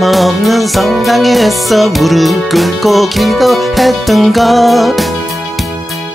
사람 없는 성당에서 무릎 꿇고 기도했던 것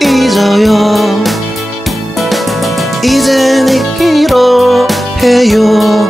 잊어요. 이젠 잊기로 해요.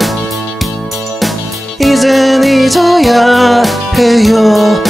이젠 잊어야 해요.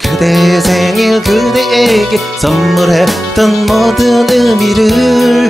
그대의 생일 그대에게 선물했던 모든 의미를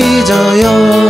잊어요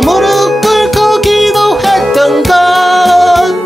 무릎 꿇고 기도했던 건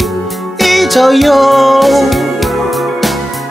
잊어요.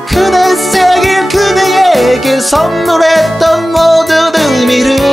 그대 생일 그대에게 선물했던 모든 의미를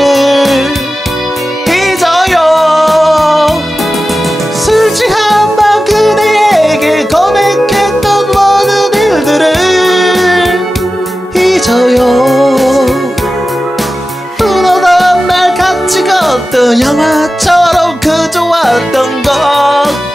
봤던 영화처럼 그 좋았던 것.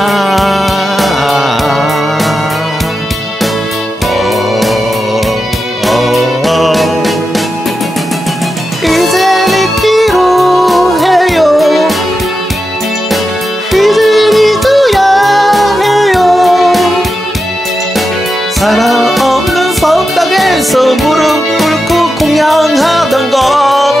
앞에서 무릎 꿇고 공연하던 것.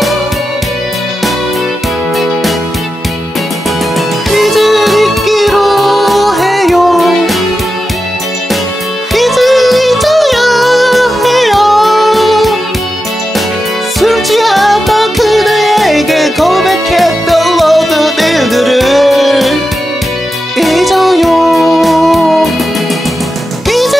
이제 잊기로 해요. 이제 잊어야 해요. 술 취하던 그대에게 고백했던 모든 일들을